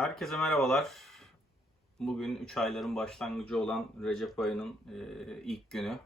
Herkese merhabalar. Bugün 3 ayların başlangıcı olan Recep ayının e, ilk günü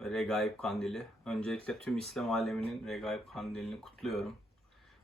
Regaib Kandili. Öncelikle tüm İslam aleminin Regaib Kandilini kutluyorum.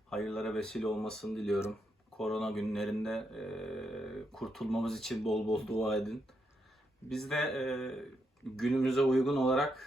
Hayırlara vesile olmasını diliyorum. Korona günlerinde e, kurtulmamız için bol bol dua edin. Biz de e, günümüze uygun olarak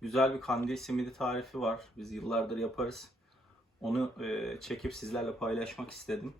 güzel bir kandil simidi tarifi var. Biz yıllardır yaparız. Onu çekip sizlerle paylaşmak istedim.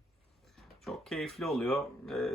Çok keyifli oluyor. Ee,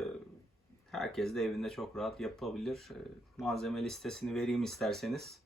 herkes de evinde çok rahat yapabilir. Ee, malzeme listesini vereyim isterseniz.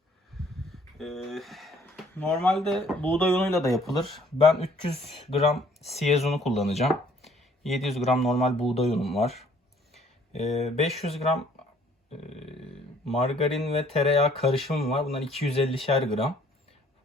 Ee, normalde buğday unuyla da yapılır. Ben 300 gram siyez unu kullanacağım. 700 gram normal buğday unum var. Ee, 500 gram e, margarin ve tereyağı karışımım var. Bunlar 250'şer gram.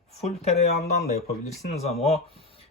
Full tereyağından da yapabilirsiniz ama o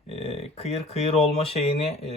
e, kıyır kıyır olma şeyini e,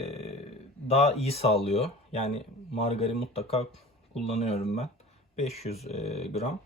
daha iyi sağlıyor. Yani margarin mutlaka kullanıyorum ben. 500 e, gram.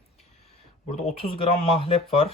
Burada 30 gram mahlep var.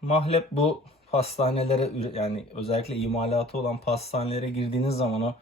Mahlep bu pastanelere yani özellikle imalatı olan pastanelere girdiğiniz zaman o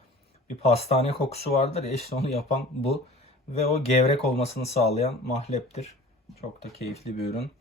bir pastane kokusu vardır ya işte onu yapan bu ve o gevrek olmasını sağlayan mahleptir. Çok da keyifli bir ürün.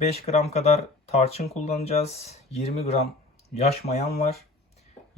5 gram kadar tarçın kullanacağız. 20 gram yaş mayan var.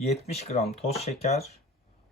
70 gram toz şeker,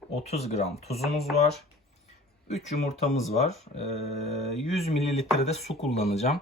30 gram tuzumuz var. 3 yumurtamız var. Ee, 100 mililitre de su kullanacağım.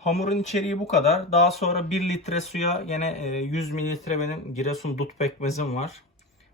Hamurun içeriği bu kadar. Daha sonra 1 litre suya yine e, 100 mililitre benim Giresun dut pekmezim var.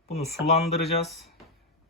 Bunu sulandıracağız.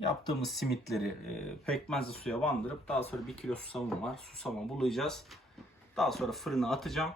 Yaptığımız simitleri e, pekmezli suya bandırıp daha sonra 1 kilo susamım var. Susama bulayacağız. Daha sonra fırına atacağım.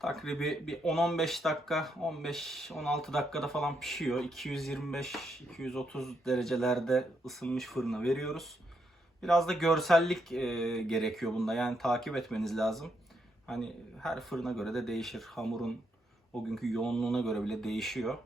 Takribi bir 10-15 dakika, 15-16 dakikada falan pişiyor. 225-230 derecelerde ısınmış fırına veriyoruz. Biraz da görsellik e, gerekiyor bunda. Yani takip etmeniz lazım. Hani her fırına göre de değişir. Hamurun o günkü yoğunluğuna göre bile değişiyor.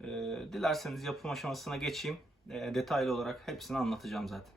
E, dilerseniz yapım aşamasına geçeyim. E, detaylı olarak hepsini anlatacağım zaten.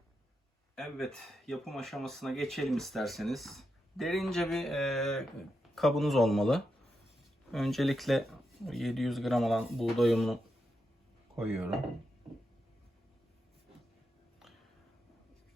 Evet, yapım aşamasına geçelim isterseniz. Derince bir e, kabınız olmalı. Öncelikle bu 700 gram olan buğday koyuyorum.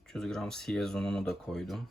300 gram siyez ununu da koydum.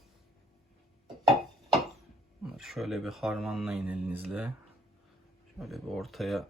Şöyle bir harmanlayın elinizle. Şöyle bir ortaya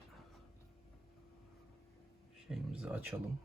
şeyimizi açalım.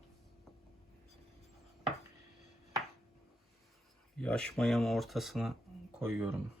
Yaş mayamı ortasına koyuyorum.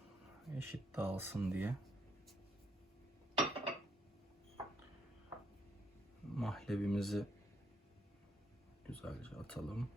Eşit dağılsın diye. Mahlebimizi güzelce atalım.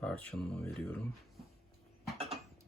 Tarçınımı veriyorum.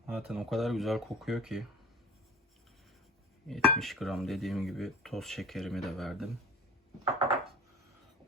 Zaten o kadar güzel kokuyor ki. 70 gram dediğim gibi toz şekerimi de verdim.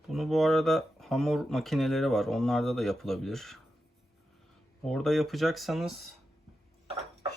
Bunu bu arada hamur makineleri var. Onlarda da yapılabilir. Orada yapacaksanız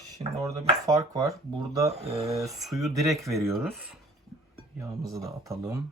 şimdi orada bir fark var. Burada e, suyu direkt veriyoruz. Yağımızı da atalım.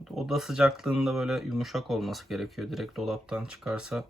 Bu da oda sıcaklığında böyle yumuşak olması gerekiyor. Direkt dolaptan çıkarsa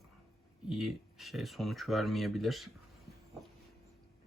iyi şey sonuç vermeyebilir.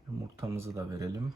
Yumurtamızı da verelim.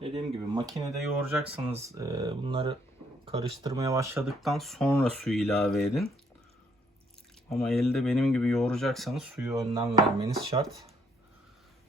Dediğim gibi makinede yoğuracaksınız. E, bunları karıştırmaya başladıktan sonra suyu ilave edin. Ama elde benim gibi yoğuracaksanız suyu önden vermeniz şart.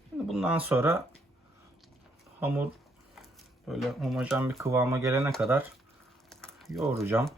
Şimdi bundan sonra hamur böyle homojen bir kıvama gelene kadar yoğuracağım.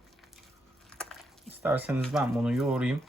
İsterseniz ben bunu yoğurayım.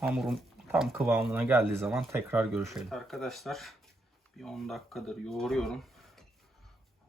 Hamurum tam kıvamına geldiği zaman tekrar görüşelim. Arkadaşlar bir 10 dakikadır yoğuruyorum.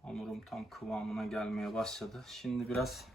Hamurum tam kıvamına gelmeye başladı. Şimdi biraz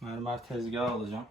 mermer tezgahı alacağım.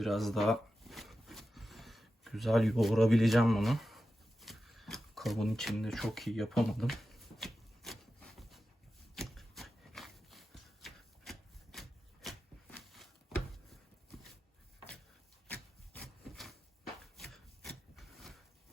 Biraz daha güzel yoğurabileceğim bunu. Kabın içinde çok iyi yapamadım.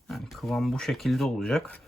Yani kıvam bu şekilde olacak.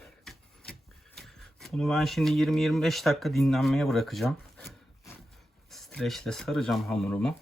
Bunu ben şimdi 20-25 dakika dinlenmeye bırakacağım. Streçle saracağım hamurumu.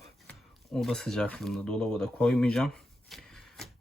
Oda sıcaklığında dolaba da koymayacağım.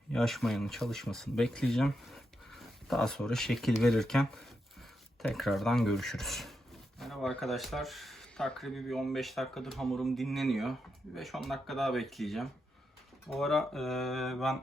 Yaş mayanın çalışmasını bekleyeceğim. Daha sonra şekil verirken tekrardan görüşürüz. Merhaba arkadaşlar. Takribi bir 15 dakikadır hamurum dinleniyor. 5-10 dakika daha bekleyeceğim. O ara eee, ben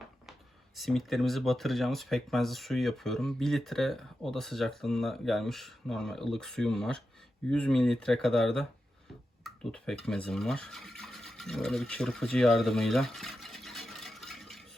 simitlerimizi batıracağımız pekmezli suyu yapıyorum. 1 litre oda sıcaklığında gelmiş normal ılık suyum var. 100 mililitre kadar da dut pekmezim var. Böyle bir çırpıcı yardımıyla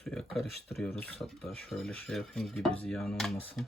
suya karıştırıyoruz. Hatta şöyle şey yapayım dibi ziyan olmasın.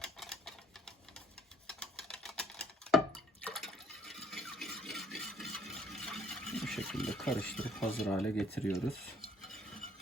Bu şekilde karıştırıp hazır hale getiriyoruz.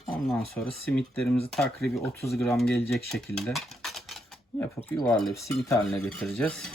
Ondan sonra simitlerimizi takribi 30 gram gelecek şekilde yapıp yuvarlayıp simit haline getireceğiz.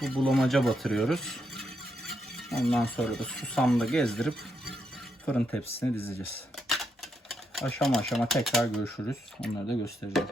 Bu bulamaca batırıyoruz. Ondan sonra da susamda gezdirip fırın tepsisine dizeceğiz. Aşama aşama tekrar görüşürüz. Onları da göstereceğim.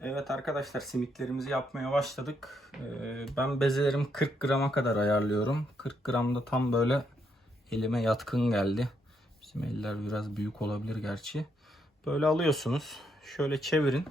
Evet arkadaşlar simitlerimizi yapmaya başladık. Ee, ben bezelerimi 40 grama kadar ayarlıyorum. 40 gramda tam böyle elime yatkın geldi. Bizim eller biraz büyük olabilir gerçi. Böyle alıyorsunuz. Şöyle çevirin.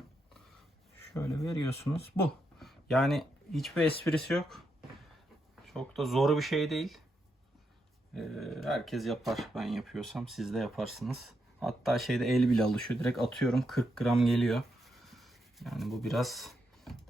Şöyle veriyorsunuz. Bu. Yani hiçbir esprisi yok. Çok da zor bir şey değil. Ee, herkes yapar. Ben yapıyorsam siz de yaparsınız. Hatta şeyde el bile alışıyor. Direkt atıyorum 40 gram geliyor. Yani bu biraz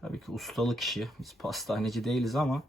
tabii ki ustalık işi. Biz pastaneci değiliz ama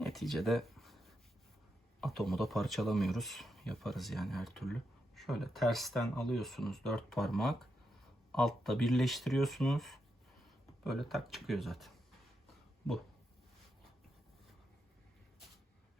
neticede atomu da parçalamıyoruz. Yaparız yani her türlü. Şöyle tersten alıyorsunuz dört parmak. Altta birleştiriyorsunuz. Böyle tak çıkıyor zaten. Bu.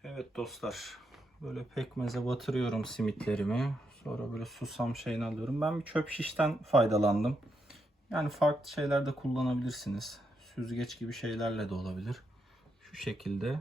Evet dostlar. Böyle pekmeze batırıyorum simitlerimi. Sonra böyle susam şeyini alıyorum. Ben bir çöp şişten faydalandım. Yani farklı şeyler de kullanabilirsiniz. Süzgeç gibi şeylerle de olabilir. Şu şekilde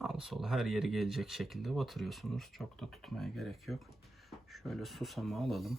Al sola her yeri gelecek şekilde batırıyorsunuz. Çok da tutmaya gerek yok. Şöyle susamı alalım.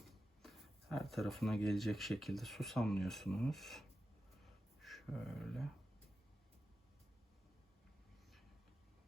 Her tarafına gelecek şekilde susamlıyorsunuz. Şöyle.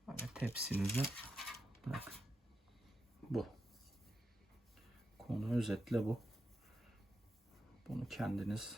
Böyle tepsinize bırakın. Bu. Konu özetle bu. Bunu kendiniz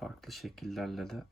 farklı şekillerle de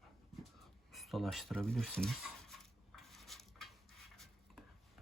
ustalaştırabilirsiniz.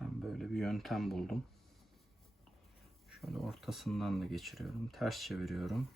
Ben böyle bir yöntem buldum. Şöyle ortasından da geçiriyorum. Ters çeviriyorum.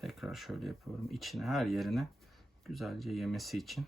Tekrar şöyle yapıyorum. İçine her yerine güzelce yemesi için.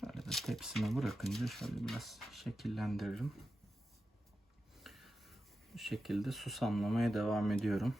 Şöyle de tepsime bırakınca şöyle biraz şekillendiririm. Bu şekilde susamlamaya devam ediyorum.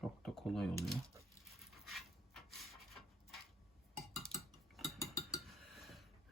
Çok da kolay oluyor.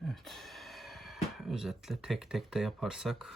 Evet özetle tek tek de yaparsak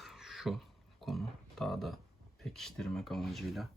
şu konu daha da pekiştirmek amacıyla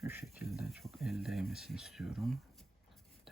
şu şekilde çok el değmesini istiyorum.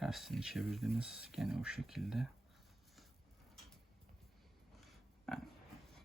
Tersini çevirdiniz gene o şekilde. Yani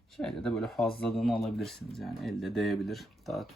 şeyde de böyle fazlalığını alabilirsiniz yani elde değebilir. Daha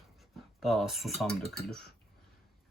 daha susam dökülür.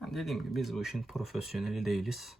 Yani dediğim gibi biz bu işin profesyoneli değiliz.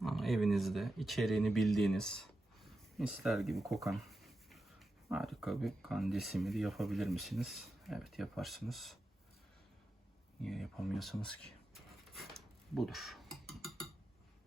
Ama evinizde içeriğini bildiğiniz misler gibi kokan Harika bir kandil simidi yapabilir misiniz? Evet yaparsınız. Niye yapamıyorsunuz ki? Budur.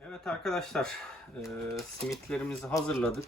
Evet arkadaşlar e, simitlerimizi hazırladık.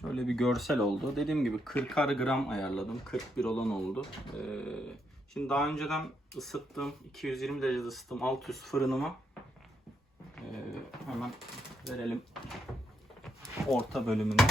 Şöyle bir görsel oldu. Dediğim gibi 40'ar gram ayarladım. 41 olan oldu. E, şimdi daha önceden ısıttım. 220 derecede ısıttım alt üst fırınıma. E, hemen verelim orta bölümünü.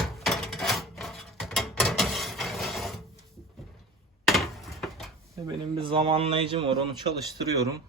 Benim bir zamanlayıcım var onu çalıştırıyorum.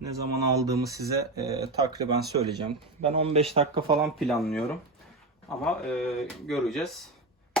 Ne zaman aldığımı size e, takriben söyleyeceğim. Ben 15 dakika falan planlıyorum. Ama e, göreceğiz.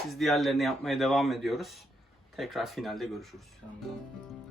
Biz diğerlerini yapmaya devam ediyoruz. Tekrar finalde görüşürüz. Pekmezden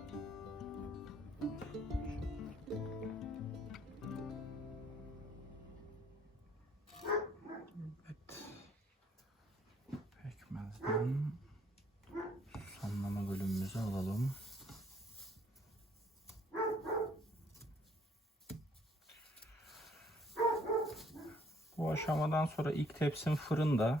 aşamadan sonra ilk tepsim fırında.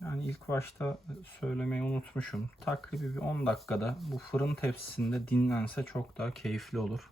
Yani ilk başta söylemeyi unutmuşum. Takribi bir 10 dakikada bu fırın tepsisinde dinlense çok daha keyifli olur.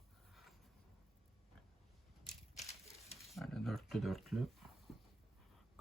Böyle dörtlü dörtlü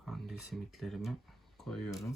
kandil simitlerimi koyuyorum.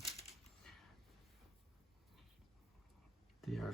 Diğer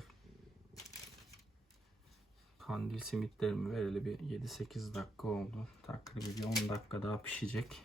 kandil simitlerimi vereli bir 7-8 dakika oldu. Takribi bir 10 dakika daha pişecek.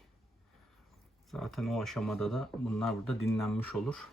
Zaten o aşamada da bunlar burada dinlenmiş olur.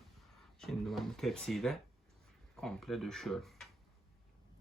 Şimdi ben bu tepsiyi de komple döşüyorum.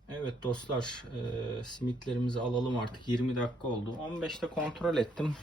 Evet dostlar, e, simitlerimizi alalım artık. 20 dakika oldu. 15'te kontrol ettim.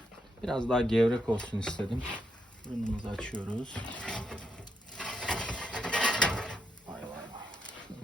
Biraz daha gevrek olsun istedim. Fırınımızı açıyoruz. Vay vay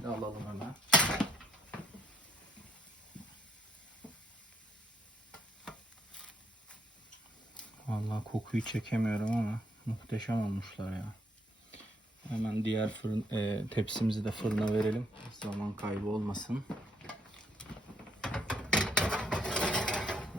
vay. Alalım hemen. Vallahi kokuyu çekemiyorum ama muhteşem olmuşlar ya. Hemen diğer fırın e, tepsimizi de fırına verelim. Zaman kaybı olmasın.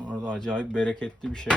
Orada acayip bereketli bir şey.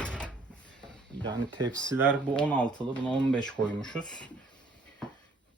Yani tepsiler bu 16'lı, buna 15 koymuşuz.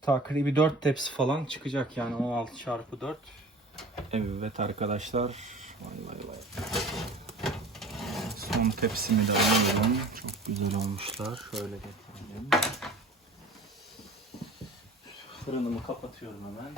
Takribi 4 tepsi falan çıkacak yani 16 çarpı 4. Evet arkadaşlar. Vay vay vay. Son tepsimi de alıyorum. Çok güzel olmuşlar. Şöyle getirelim. Fırınımı kapatıyorum hemen.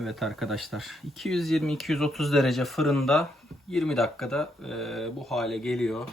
Evet arkadaşlar 220-230 derece fırında 20 dakikada e, bu hale geliyor.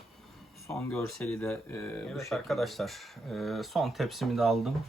Son görseli de e, evet arkadaşlar e, son tepsimi de aldım.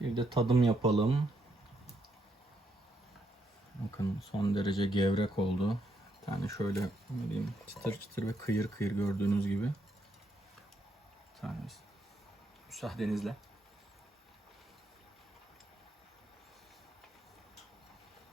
Bir de tadım yapalım. Bakın son derece gevrek oldu. Tane şöyle ne diyeyim çıtır çıtır ve kıyır kıyır gördüğünüz gibi. Bir tanesi. Müsaadenizle.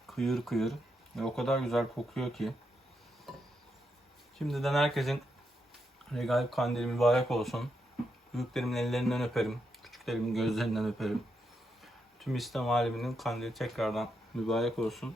Kıyır kıyır ve o kadar güzel kokuyor ki. Şimdiden herkesin Regaip kandili mübarek olsun. Büyüklerimin ellerinden öperim. Küçüklerimin gözlerinden öperim. Tüm İslam aleminin kandili tekrardan mübarek olsun.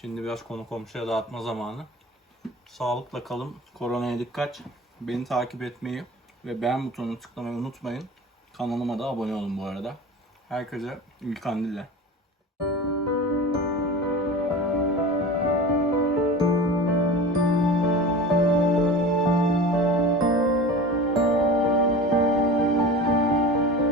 Şimdi biraz konu komşuya dağıtma zamanı. Sağlıkla kalın. Koronaya dikkat. Beni takip etmeyi ve beğen butonunu tıklamayı unutmayın. Kanalıma da abone olun bu arada. Herkese iyi kandiller.